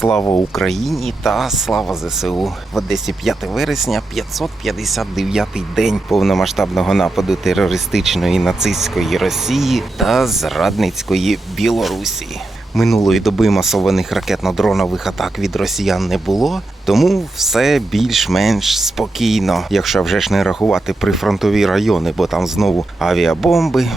Слава Україні та слава ЗСУ в Одесі 5 вересня, 559-й день повномасштабного нападу терористичної нацистської Росії та зрадницької Білорусі. Минулої доби масованих ракетно-дронових атак від росіян не було, тому все більш-менш спокійно, якщо вже ж не рахувати прифронтові райони, бо там знову авіабомби,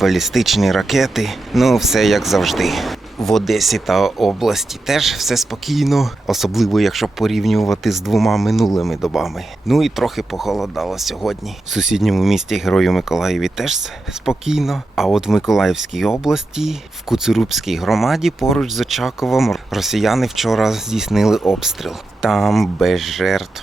балістичні ракети. Ну все як завжди. В Одесі та області теж все спокійно, особливо якщо порівнювати з двома минулими добами. Ну і трохи похолодало сьогодні. В сусідньому місті Герою Миколаєві теж спокійно. А от в Миколаївській області, в Куцурубській громаді, поруч з Очаковом, росіяни вчора здійснили обстріл. Там без жертв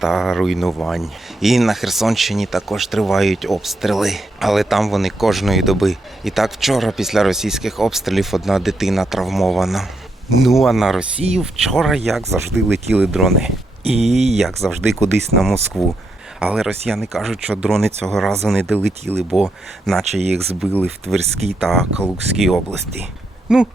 та руйнувань. І на Херсонщині також тривають обстріли, але там вони кожної доби. І так вчора, після російських обстрілів, одна дитина травмована. Ну а на Росію вчора, як завжди, летіли дрони. І як завжди, кудись на Москву. Але росіяни кажуть, що дрони цього разу не долетіли, бо наче їх збили в Тверській та Калузькій області. Ну,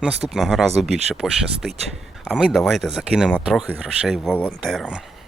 наступного разу більше пощастить. А ми давайте закинемо трохи грошей волонтерам.